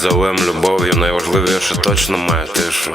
залем любов'ю найважливіше точно має тишу.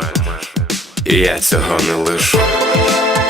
І я цього не лишу.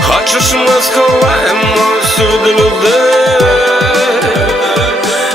Хочеш, ми сховаємось від людей,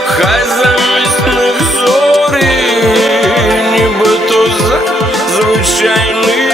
хай замість них зорі, нібито за звичайний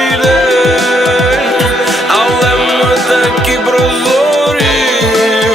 але ми такі прозорі,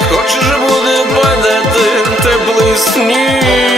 хочеш буде падати теплий сніг,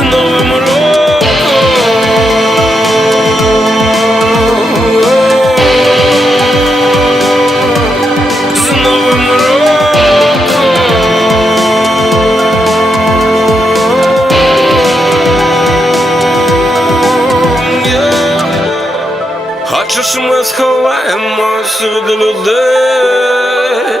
Хочеш, ми сховаємо від людей,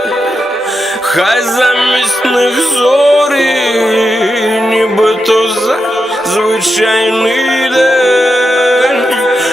хай замість них зорі, нібито за звичайний день,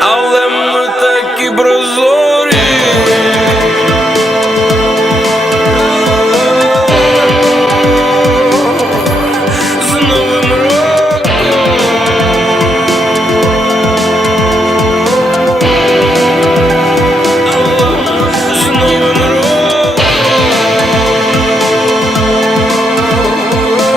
але ми такі прозорі.